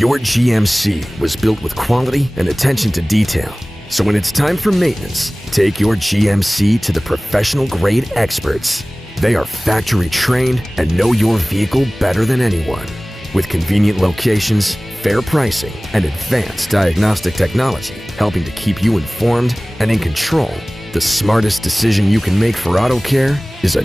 Your GMC was built with quality and attention to detail. So when it's time for maintenance, take your GMC to the professional grade experts. They are factory trained and know your vehicle better than anyone. With convenient locations, fair pricing, and advanced diagnostic technology helping to keep you informed and in control, the smartest decision you can make for auto care is a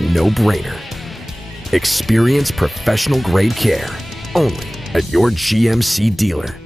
no-brainer. Experience professional grade care only at your GMC dealer.